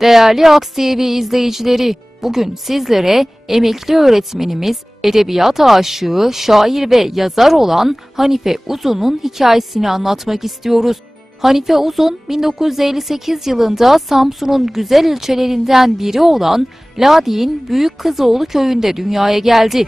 Değerli Aks TV izleyicileri, bugün sizlere emekli öğretmenimiz, edebiyat aşığı, şair ve yazar olan Hanife Uzun'un hikayesini anlatmak istiyoruz. Hanife Uzun, 1958 yılında Samsun'un güzel ilçelerinden biri olan Ladi'nin Büyük Kızıoğlu köyünde dünyaya geldi.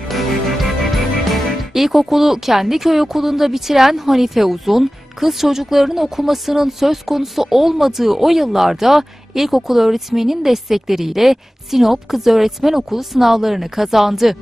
İlkokulu kendi köy okulunda bitiren Hanife Uzun, kız çocuklarının okumasının söz konusu olmadığı o yıllarda ilkokul öğretmeninin destekleriyle Sinop Kız Öğretmen Okulu sınavlarını kazandı.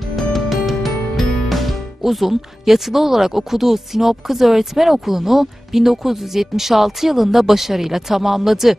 Uzun, yatılı olarak okuduğu Sinop Kız Öğretmen Okulu'nu 1976 yılında başarıyla tamamladı.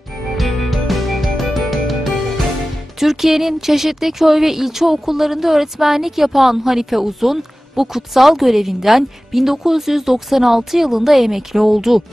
Türkiye'nin çeşitli köy ve ilçe okullarında öğretmenlik yapan Hanife Uzun, bu kutsal görevinden 1996 yılında emekli oldu.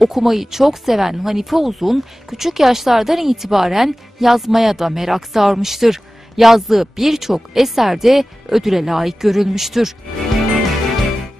Okumayı çok seven Hanife Uzun, küçük yaşlardan itibaren yazmaya da merak sarmıştır. Yazdığı birçok eserde ödüle layık görülmüştür.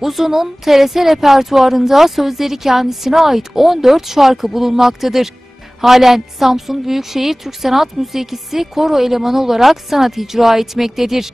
Uzun'un TRT repertuarında sözleri kendisine ait 14 şarkı bulunmaktadır. Halen Samsun Büyükşehir Türk Sanat Müzikisi koro elemanı olarak sanat icra etmektedir.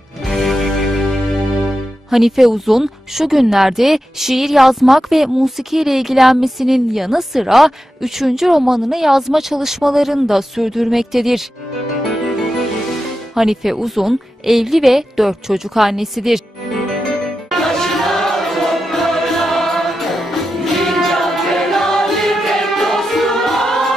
Hanife Uzun şu günlerde şiir yazmak ve musiki ile ilgilenmesinin yanı sıra 3. romanını yazma çalışmalarını da sürdürmektedir. Hanife Uzun evli ve 4 çocuk annesidir.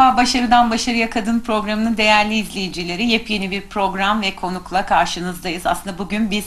Merhaba Başarıdan Başarıya Kadın programının değerli izleyicileri. Yepyeni bir program ve konukla karşınızdayız. Aslında bugün biz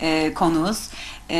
e, konuğuz. E,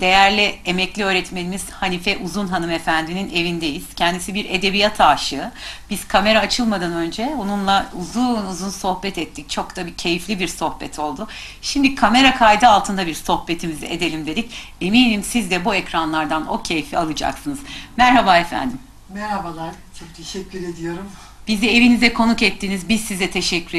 değerli emekli öğretmenimiz Hanife Uzun hanımefendinin evindeyiz. Kendisi bir edebiyat aşığı. Biz kamera açılmadan önce onunla uzun uzun sohbet ettik. Çok da bir keyifli bir sohbet oldu. Şimdi kamera kaydı altında bir sohbetimizi edelim dedik. Eminim siz de bu ekranlardan o keyfi alacaksınız. Merhaba efendim. Merhabalar, çok teşekkür ediyorum. Bizi evinize konuk ettiniz. Biz size teşekkür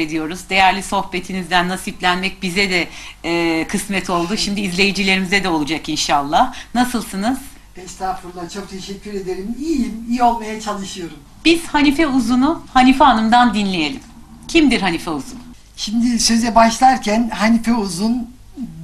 ediyoruz. Değerli sohbetinizden nasiplenmek bize de e, kısmet oldu. Şimdi izleyicilerimize de olacak inşallah. Nasılsınız? Estağfurullah, çok teşekkür ederim. İyiyim, iyi olmaya çalışıyorum. Biz Hanife Uzun'u Hanife Hanım'dan dinleyelim. Kimdir Hanife Uzun? Şimdi söze başlarken Hanife Uzun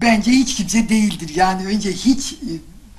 bence hiç kimse değildir. Yani önce hiç e,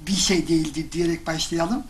bir şey değildir diyerek başlayalım.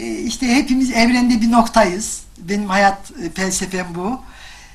E, işte hepimiz evrende bir noktayız. Benim hayat e, felsefem bu.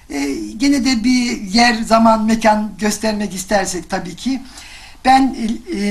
E, gene de bir yer, zaman, mekan göstermek istersek tabii ki. Ben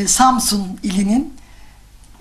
Samsun ilinin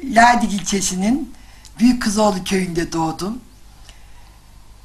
Ladik ilçesinin Büyük Kızıoğlu köyünde doğdum.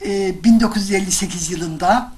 E, 1958 yılında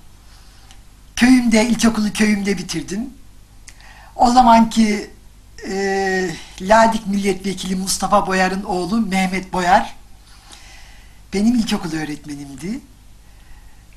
köyümde, ilkokulu köyümde bitirdim. O zamanki e, Ladik milletvekili Mustafa Boyar'ın oğlu Mehmet Boyar benim ilkokul öğretmenimdi.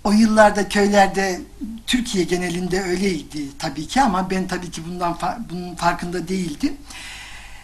O yıllarda köylerde Türkiye genelinde öyleydi tabii ki ama ben tabii ki bundan bunun farkında değildim.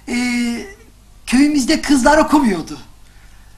Ee, köyümüzde kızlar okumuyordu.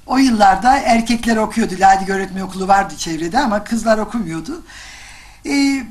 O yıllarda erkekler okuyordu. Ladik Öğretmen Okulu vardı çevrede ama kızlar okumuyordu. Ee,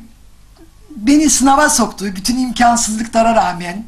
beni sınava soktu. Bütün imkansızlıklara rağmen.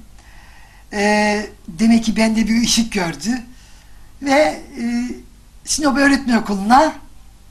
E, demek ki bende bir ışık gördü. Ve e, Sinop Öğretmen Okulu'na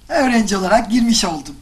öğrenci olarak girmiş oldum.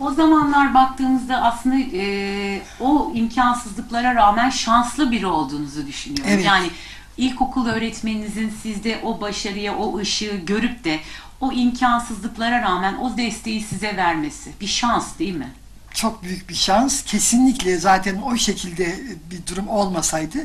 O zamanlar baktığımızda aslında e, o imkansızlıklara rağmen şanslı biri olduğunuzu düşünüyorum. Evet. Yani ilkokul öğretmeninizin sizde o başarıya, o ışığı görüp de o imkansızlıklara rağmen o desteği size vermesi bir şans değil mi? Çok büyük bir şans. Kesinlikle zaten o şekilde bir durum olmasaydı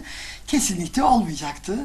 kesinlikle olmayacaktı.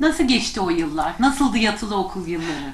Nasıl geçti o yıllar? Nasıldı yatılı okul yılları?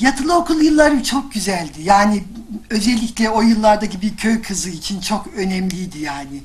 Yatılı okul yılları çok güzeldi. Yani özellikle o yıllardaki bir köy kızı için çok önemliydi yani.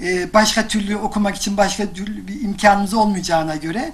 Ee, başka türlü okumak için başka türlü bir imkanımız olmayacağına göre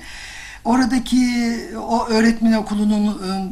oradaki o öğretmen okulunun ıı,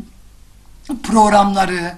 programları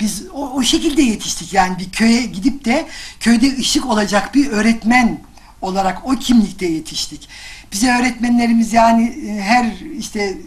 biz o, o şekilde yetiştik. Yani bir köye gidip de köyde ışık olacak bir öğretmen olarak o kimlikte yetiştik. Bize öğretmenlerimiz yani e, her işte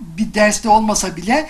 bir derste olmasa bile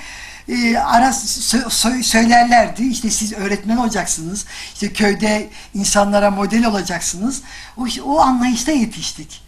e, ara sö- sö- söylerlerdi. İşte siz öğretmen olacaksınız. İşte köyde insanlara model olacaksınız. O, o anlayışta yetiştik.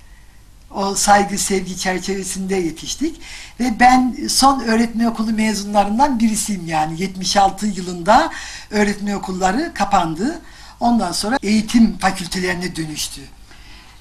O saygı, sevgi çerçevesinde yetiştik. Ve ben son öğretmen okulu mezunlarından birisiyim yani. 76 yılında öğretmen okulları kapandı. Ondan sonra eğitim fakültelerine dönüştü.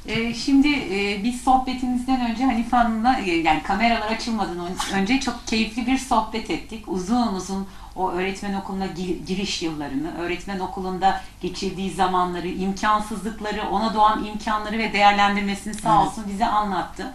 Ee, şimdi e, biz sohbetimizden önce Hanife Hanım'la e, yani kameralar açılmadan ön- önce çok keyifli bir sohbet ettik. Uzun uzun o öğretmen okuluna gi- giriş yıllarını, öğretmen okulunda geçirdiği zamanları, imkansızlıkları, ona doğan imkanları ve değerlendirmesini sağ olsun bize anlattı.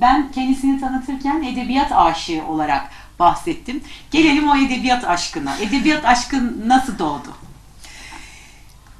Ben kendisini tanıtırken edebiyat aşığı olarak bahsettim. Gelelim o edebiyat aşkına. Edebiyat aşkın nasıl doğdu?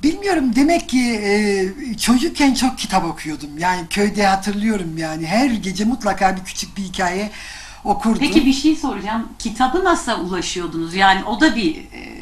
Bilmiyorum demek ki e, çocukken çok kitap okuyordum. Yani köyde hatırlıyorum yani her gece mutlaka bir küçük bir hikaye okurdum. Peki bir şey soracağım. Kitabı nasıl ulaşıyordunuz? Yani o da bir e,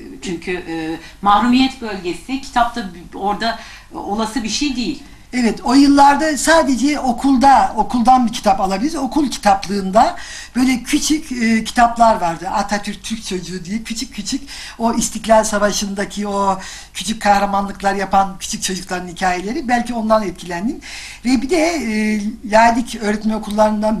çünkü e, mahrumiyet bölgesi. Kitapta orada olası bir şey değil. Evet o yıllarda sadece okulda okuldan bir kitap alabiliriz. Okul kitaplığında böyle küçük e, kitaplar vardı. Atatürk Türk Çocuğu diye küçük küçük o İstiklal Savaşı'ndaki o küçük kahramanlıklar yapan küçük çocukların hikayeleri belki ondan etkilendim. Ve bir de e, Ladik öğretmen okullarından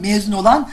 mezun olan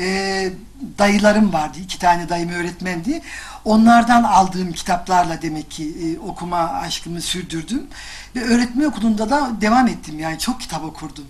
e, dayılarım vardı. İki tane dayım öğretmendi. Onlardan aldığım kitaplarla demek ki e, okuma aşkımı sürdürdüm. Ve öğretmen okulunda da devam ettim. Yani çok kitap okurdum.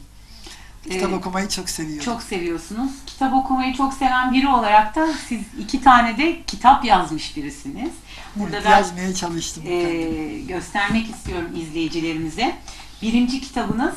Kitap Ee, okumayı çok seviyorum. Çok seviyorsunuz. Kitap okumayı çok seven biri olarak da siz iki tane de kitap yazmış birisiniz. Burada Evet, da yazmaya çalıştım. e, göstermek istiyorum izleyicilerimize. Birinci kitabınız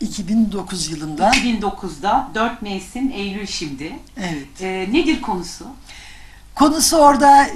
2009 yılında 2009'da 4 Mevsim Eylül şimdi. evet. E, nedir konusu? Konusu orada e,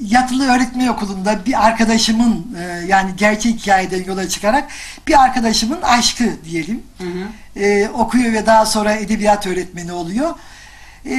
yatılı öğretmen okulunda bir arkadaşımın e, yani gerçek hikayeden yola çıkarak bir arkadaşımın aşkı diyelim. Hı hı. e, okuyor ve daha sonra edebiyat öğretmeni oluyor. E,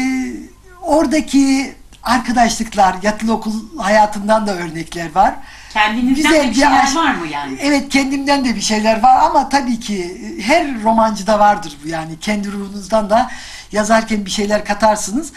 oradaki arkadaşlıklar, yatılı okul hayatından da örnekler var. Kendinizden Güzel de bir şeyler aşk. var mı yani? Evet kendimden de bir şeyler var ama tabii ki her romancıda vardır bu yani. Kendi ruhunuzdan da yazarken bir şeyler katarsınız.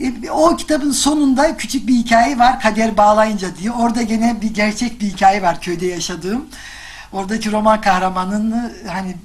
E, O kitabın sonunda küçük bir hikaye var Kader Bağlayınca diye. Orada gene bir gerçek bir hikaye var köyde yaşadığım. Oradaki roman kahramanını hani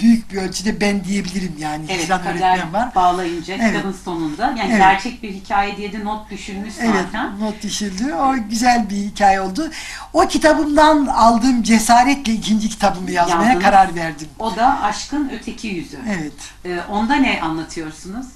büyük bir ölçüde ben diyebilirim yani. Evet, kader öğretmen var. bağlayınca Evet. kitabın sonunda. Yani Evet. gerçek bir hikaye diye de not düşülmüş Evet, zaten. not düşüldü. O güzel bir hikaye oldu. O kitabımdan aldığım cesaretle ikinci kitabımı yazmaya Yazdınız. karar verdim. O da Aşkın Öteki Yüzü. Evet. Ee, onda ne anlatıyorsunuz?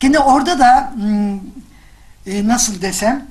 Gene orada da hmm, e, nasıl desem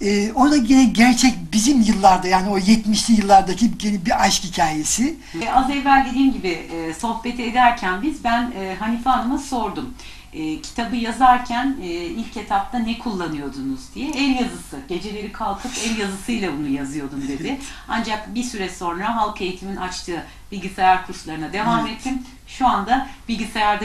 e, orada gene gerçek bizim yıllarda yani o 70'li yıllardaki gene bir aşk hikayesi. Ee, az evvel dediğim gibi e, sohbet ederken biz ben e, Hanife Hanım'a sordum. E, kitabı yazarken e, ilk etapta ne kullanıyordunuz diye. El yazısı. Geceleri kalkıp el yazısıyla bunu yazıyordum dedi. Ancak bir süre sonra halk eğitimin açtığı bilgisayar kurslarına devam Evet. ettim. Şu anda bilgisayarda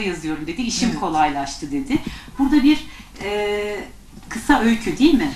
yazıyorum dedi. İşim Evet. kolaylaştı dedi. Burada bir e, kısa öykü değil mi?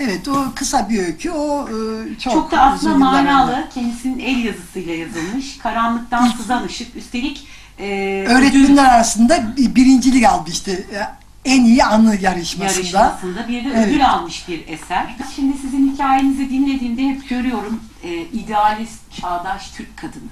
Evet o kısa bir öykü o e, çok, Çok, da aslında manalı. Kendisinin el yazısıyla yazılmış. Karanlıktan sızan ışık. Üstelik e, ödül Öğretmenler arasında bir- birincilik almıştı. E, En iyi anı yarışmasında. yarışmasında bir de Evet. ödül almış bir eser. Şimdi sizin hikayenizi dinlediğimde hep görüyorum e, idealist, çağdaş Türk kadını.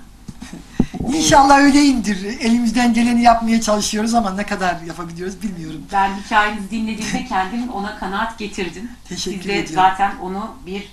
İnşallah öyleyimdir. Elimizden geleni yapmaya çalışıyoruz ama ne kadar yapabiliyoruz bilmiyorum. Ben hikayenizi dinlediğimde kendim ona kanaat getirdim. Teşekkür Siz de ediyorum. zaten onu bir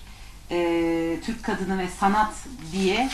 e, Türk kadını ve sanat diye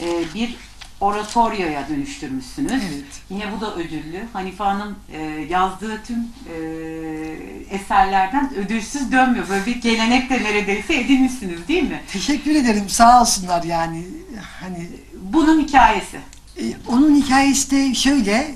e, bir oratoryoya dönüştürmüşsünüz. Evet. Yine bu da ödüllü. Hanife Hanım e, yazdığı tüm e, eserlerden ödülsüz dönmüyor. Böyle bir gelenek de neredeyse edinmişsiniz değil mi? Teşekkür ederim. Sağ olsunlar yani. Hani Bunun hikayesi. E, onun hikayesi de şöyle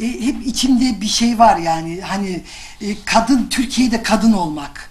e, hep içimde bir şey var yani hani e, kadın Türkiye'de kadın olmak.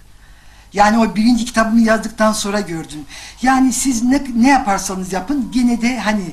Yani o birinci kitabımı yazdıktan sonra gördüm. Yani siz ne, ne yaparsanız yapın gene de hani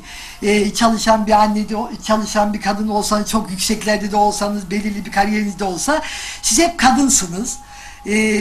e, çalışan bir anne de çalışan bir kadın olsanız çok yükseklerde de olsanız belirli bir kariyerinizde olsa siz hep kadınsınız. E,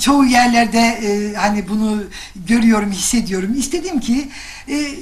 çoğu yerlerde e, hani bunu görüyorum hissediyorum. İstedim ki e,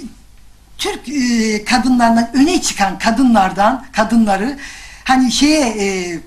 Türk e, kadınlarından öne çıkan kadınlardan kadınları hani şeye e,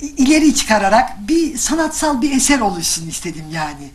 ileri çıkararak bir sanatsal bir eser oluşsun istedim yani.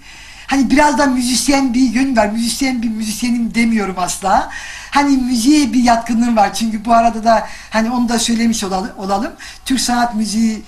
Hani biraz da müzisyen bir yön var. Müzisyen bir müzisyenim demiyorum asla. Hani müziğe bir yatkınlığım var. Çünkü bu arada da hani onu da söylemiş olalım. Türk Sanat Müziği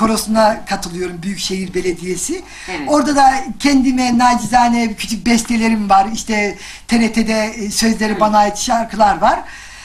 korosuna katılıyorum Büyükşehir Belediyesi. Evet. Orada da kendime nacizane küçük bestelerim var. İşte TRT'de e, sözleri bana ait şarkılar var.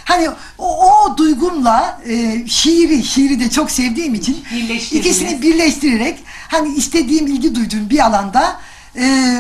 Hani o, o duygumla e, şiiri, şiiri de çok sevdiğim için ikisini birleştirerek hani istediğim ilgi duyduğum bir alanda e,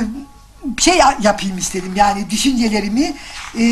şey yapayım istedim. Yani düşüncelerimi e,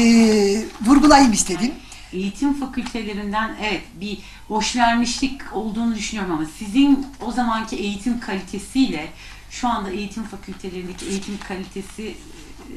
vurgulayayım istedim. Eğitim fakültelerinden evet bir boş vermişlik olduğunu düşünüyorum ama sizin o zamanki eğitim kalitesiyle şu anda eğitim fakültelerindeki eğitim kalitesi e,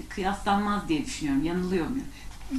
kıyaslanmaz diye düşünüyorum. Yanılıyor muyum?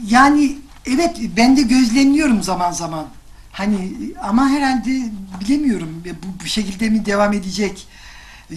Yani evet ben de gözlemliyorum zaman zaman. Hani ama herhalde bilemiyorum ya bu, bu şekilde mi devam edecek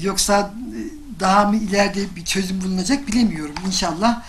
yoksa e, daha mı ileride bir çözüm bulunacak bilemiyorum inşallah.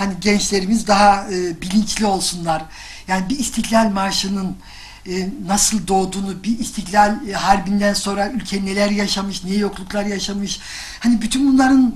Hani gençlerimiz daha e, bilinçli olsunlar. Yani bir İstiklal Marşı'nın e, nasıl doğduğunu, bir İstiklal e, Harbi'nden sonra ülke neler yaşamış, ne yokluklar yaşamış. Hani bütün bunların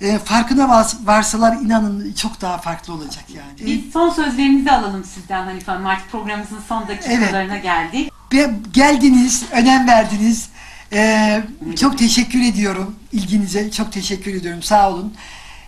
e, farkına vars- varsalar inanın çok daha farklı olacak yani. Biz son sözlerinizi alalım sizden Hanife Hanım. Artık programımızın son dakikalarına geldik. Ve geldiniz, önem verdiniz. Ee, çok teşekkür ediyorum ilginize. Çok teşekkür ediyorum. Sağ olun.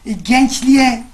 E, gençliğe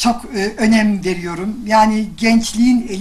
çok e, önem veriyorum. Yani gençliğin e,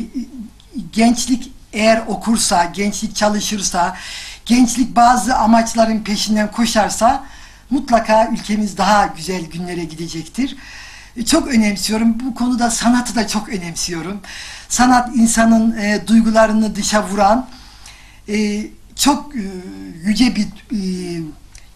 gençlik eğer okursa, gençlik çalışırsa, gençlik bazı amaçların peşinden koşarsa mutlaka ülkemiz daha güzel günlere gidecektir. E, Çok önemsiyorum. Bu konuda sanatı da çok önemsiyorum. Sanat insanın e, duygularını dışa vuran, e, çok e, yüce bir e,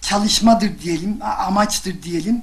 çalışmadır diyelim, amaçtır diyelim.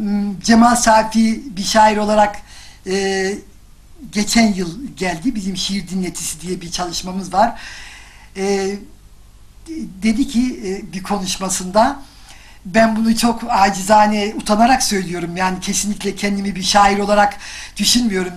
Hmm, Cemal Safi bir şair olarak e, geçen yıl geldi. Bizim şiir dinletisi diye bir çalışmamız var. E, dedi ki e, bir konuşmasında ben bunu çok acizane utanarak söylüyorum. Yani kesinlikle kendimi bir şair olarak düşünmüyorum.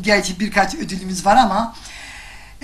Gerçi birkaç ödülümüz var ama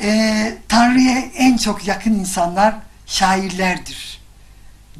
e, Tanrı'ya en çok yakın insanlar şairlerdir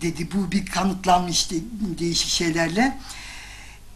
dedi. Bu bir kanıtlanmış de- değişik şeylerle.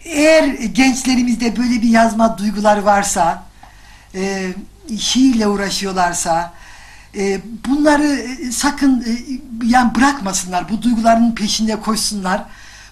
Eğer gençlerimizde böyle bir yazma duyguları varsa, e, şiirle uğraşıyorlarsa, e, bunları e, sakın e, yani bırakmasınlar. Bu duyguların peşinde koşsunlar.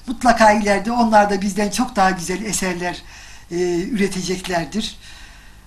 Mutlaka ileride onlar da bizden çok daha güzel eserler e, üreteceklerdir.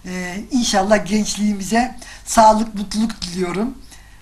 E, inşallah gençliğimize sağlık, mutluluk diliyorum.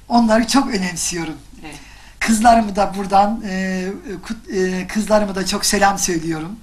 Onları çok önemsiyorum. Evet. Kızlarımı da buradan e, kut- e, kızlarımı da çok selam söylüyorum.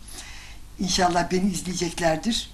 İnşallah beni izleyeceklerdir.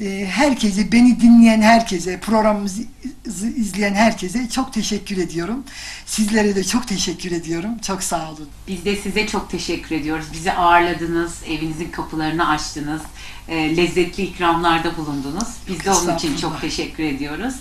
E, herkese, beni dinleyen herkese, programımızı izleyen herkese çok teşekkür ediyorum. Sizlere de çok teşekkür ediyorum. Çok sağ olun. Biz de size çok teşekkür ediyoruz. Bizi ağırladınız, evinizin kapılarını açtınız, e, lezzetli ikramlarda bulundunuz. Biz de onun için çok teşekkür ediyoruz.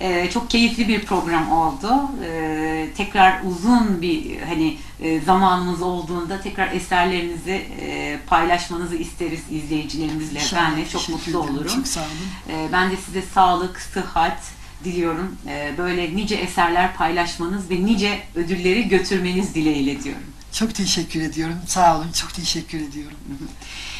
E, çok keyifli bir program oldu. E, tekrar uzun bir hani e, zamanımız olduğunda tekrar eserlerinizi e, paylaşmanızı isteriz izleyicilerimizle. Ben de çok mutlu olurum. Çok sağ olun. Ee, Ben de size sağlık, sıhhat diliyorum. Ee, Böyle nice eserler paylaşmanız ve nice ödülleri götürmeniz dileğiyle diyorum. Çok teşekkür ediyorum. Sağ olun. Çok teşekkür ediyorum.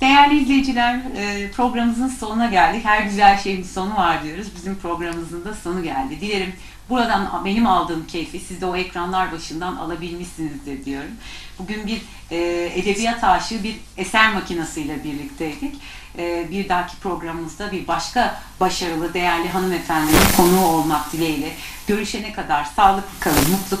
Değerli izleyiciler, e, programımızın sonuna geldik. Her güzel şeyin sonu var diyoruz. Bizim programımızın da sonu geldi. Dilerim buradan benim aldığım keyfi siz de o ekranlar başından alabilmişsinizdir diyorum. Bugün bir e, edebiyat aşığı bir eser makinasıyla birlikteydik. E, bir dahaki programımızda bir başka başarılı, değerli hanımefendinin konuğu olmak dileğiyle görüşene kadar sağlıklı kalın, mutlu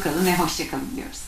kalın ve hoşça kalın diyoruz.